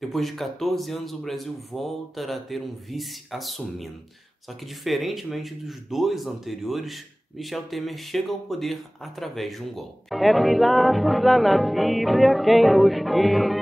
Depois de 14 anos, o Brasil volta a ter um vice assumindo. Só que, diferentemente dos dois anteriores, Michel Temer chega ao poder através de um golpe. É Pilatos lá na Bíblia quem nos diz.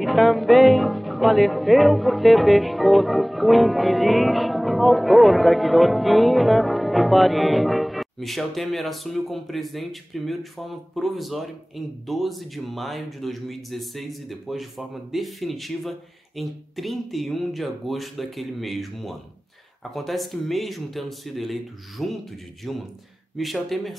E também faleceu por ter pescoço o infeliz autor da guilhotina de Paris. Michel Temer assumiu como presidente primeiro de forma provisória em 12 de maio de 2016 e depois de forma definitiva em 31 de agosto daquele mesmo ano. Acontece que, mesmo tendo sido eleito junto de Dilma, Michel Temer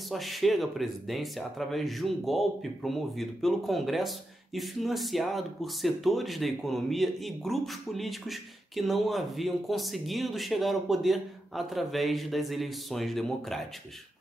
só chega à presidência através de um golpe promovido pelo Congresso e financiado por setores da economia e grupos políticos que não haviam conseguido chegar ao poder através das eleições democráticas.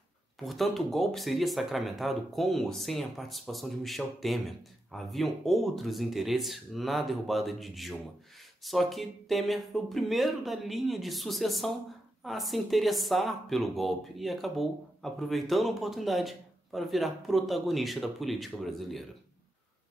Portanto, o golpe seria sacramentado com ou sem a participação de Michel Temer. Haviam outros interesses na derrubada de Dilma. Só que Temer foi o primeiro da linha de sucessão a se interessar pelo golpe e acabou aproveitando a oportunidade para virar protagonista da política brasileira.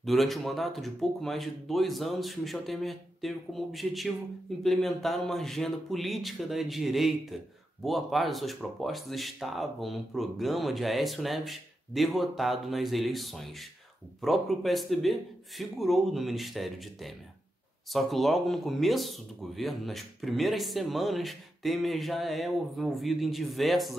Durante o mandato de pouco mais de dois anos, Michel Temer teve como objetivo implementar uma agenda política da direita Boa parte de suas propostas estavam no programa de Aécio Neves derrotado nas eleições. O próprio PSDB figurou no ministério de Temer. Só que logo no começo do governo, nas primeiras semanas, Temer já é envolvido em diversas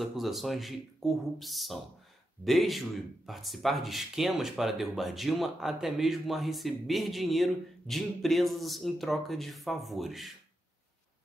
acusações de corrupção, desde participar de esquemas para derrubar Dilma até mesmo a receber dinheiro de empresas em troca de favores.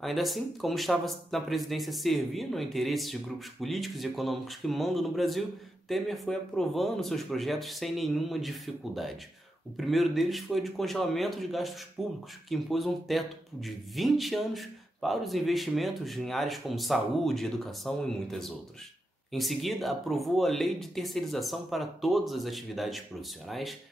Ainda assim, como estava na presidência servindo a interesses de grupos políticos e econômicos que mandam no Brasil, Temer foi aprovando seus projetos sem nenhuma dificuldade. O primeiro deles foi de congelamento de gastos públicos, que impôs um teto de 20 anos para os investimentos em áreas como saúde, educação e muitas outras. Em seguida, aprovou a lei de terceirização para todas as atividades profissionais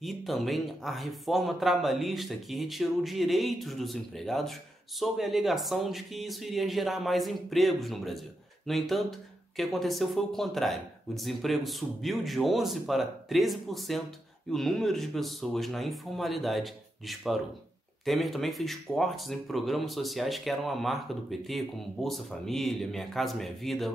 e também a reforma trabalhista, que retirou direitos dos empregados sob a alegação de que isso iria gerar mais empregos no Brasil. No entanto, o que aconteceu foi o contrário. O desemprego subiu de 11% para 13% e o número de pessoas na informalidade disparou. Temer também fez cortes em programas sociais que eram a marca do PT, como Bolsa Família, Minha Casa Minha Vida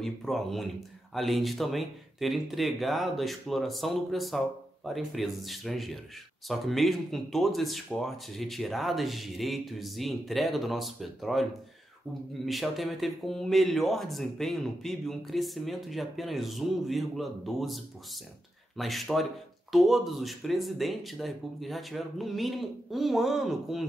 e ProUni, além de também ter entregado a exploração do pré-sal para empresas estrangeiras. Só que mesmo com todos esses cortes, retiradas de direitos e entrega do nosso petróleo, o Michel Temer teve como melhor desempenho no PIB um crescimento de apenas 1,12%. Na história, todos os presidentes da República já tiveram no mínimo um ano com um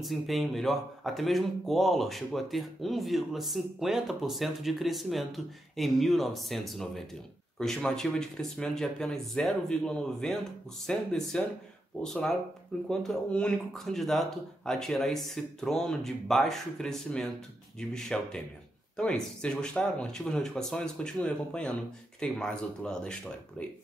desempenho melhor. Até mesmo Collor chegou a ter 1,50% de crescimento em 1991. Com estimativa de crescimento de apenas 0,90% desse ano, Bolsonaro, por enquanto, é o único candidato a tirar esse trono de baixo crescimento de Michel Temer. Então é isso. Se vocês gostaram, ative as notificações e continue acompanhando, que tem mais outro lado da história por aí.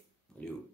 Valeu!